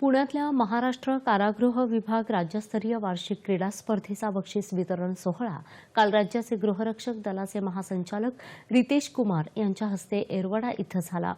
पुण्यातल्या महाराष्ट्र कारागृह विभाग राज्यस्तरीय वार्षिक क्रीडा स्पर्धेचा बक्षीस वितरण सोहळा. काल राज्याचे गृहरक्षक दलाचे महासंचालक रितेश कुमार यांच्या हस्ते एरवडा इथं झाला.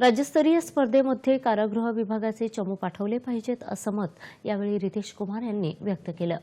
राज्यस्तरीय स्पर्धेमध्ये कारागृह विभागाचे चमू पाठवले पाहिजेत असं मत यावेळी रितेश कुमार यांनी व्यक्त केलं.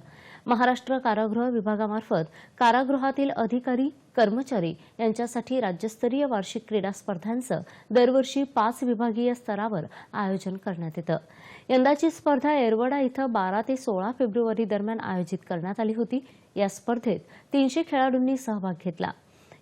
महाराष्ट्र कारागृह विभागामार्फत कारागृहातील अधिकारी कर्मचारी यांच्यासाठी राज्यस्तरीय वार्षिक क्रीडा स्पर्धांचं दरवर्षी पाच विभागीय स्तरावर आयोजन करण्यात येतं. यंदाची स्पर्धा एरवडा इथं बारा ते सोळा फेब्रुवारी दरम्यान आयोजित करण्यात आली होती. या स्पर्धेत तीनशे खेळाडूंनी सहभाग घेतला.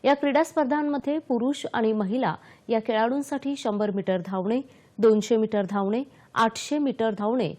या क्रीडा स्पर्धांमध्ये पुरुष आणि महिला या खेळाडूंसाठी शंभर मीटर धावणे दोनशे मीटर धावणे आठशे मीटर धावणे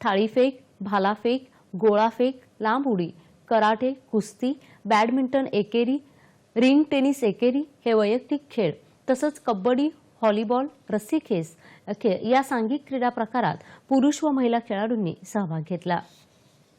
थाळीफेक भालाफेक गोळाफेक लांब उडी कराटे कुस्ती बॅडमिंटन एकेरी रिंग टेनिस एकेरी हे वैयक्तिक खेळ तसंच कबड्डी व्हॉलीबॉल रस्सीखेच खेळ या सांघिक क्रीडा प्रकारात पुरुष व महिला खेळाडूंनी सहभाग घेतला.